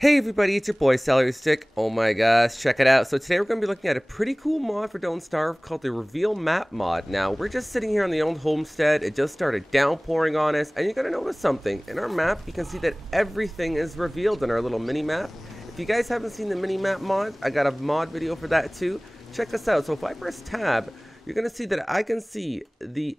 Hey everybody, it's your boy Celery Stick. Oh my gosh, check it out. So today we're going to be looking at a pretty cool mod for Don't Starve called the Reveal Map mod. Now, we're just sitting here on the old homestead. It just started downpouring on us, and you're going to notice something. In our map, you can see that everything is revealed in our little mini map. If you guys haven't seen the mini map mod, I got a mod video for that too. Check this out. So if I press tab, you're going to see that I can see the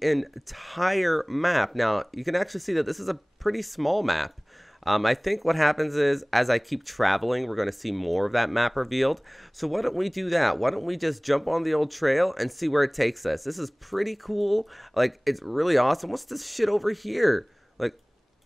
entire map. Now, you can actually see that this is a pretty small map. Um, I think what happens is as I keep traveling, we're going to see more of that map revealed. So why don't we do that? Why don't we just jump on the old trail and see where it takes us? This is pretty cool. Like, it's really awesome. What's this shit over here? Like,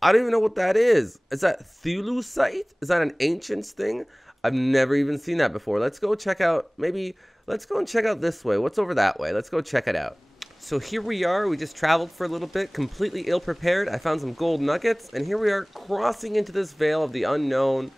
I don't even know what that is. Is that Thulecite? Is that an ancient thing? I've never even seen that before. Let's go check out, maybe, let's go and check out this way. What's over that way? Let's go check it out. So here we are, we just traveled for a little bit, completely ill-prepared. I found some gold nuggets, and here we are crossing into this veil of the unknown.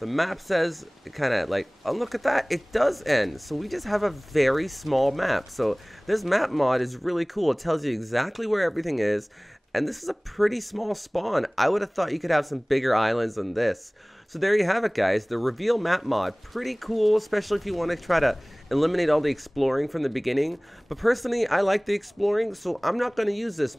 The map says, kind of like, oh look at that, it does end. So we just have a very small map. So this map mod is really cool. It tells you exactly where everything is, and this is a pretty small spawn. I would have thought you could have some bigger islands than this. So there you have it, guys. The Reveal Map mod. Pretty cool, especially if you want to try to eliminate all the exploring from the beginning. But personally, I like the exploring, so I'm not going to use this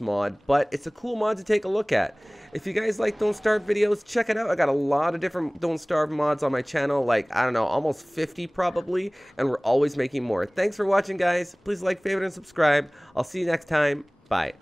mod, but it's a cool mod to take a look at. If you guys like Don't Starve videos, check it out. I got a lot of different Don't Starve mods on my channel, like, I don't know, almost 50 probably, and we're always making more. Thanks for watching, guys. Please like, favorite, and subscribe. I'll see you next time. Bye.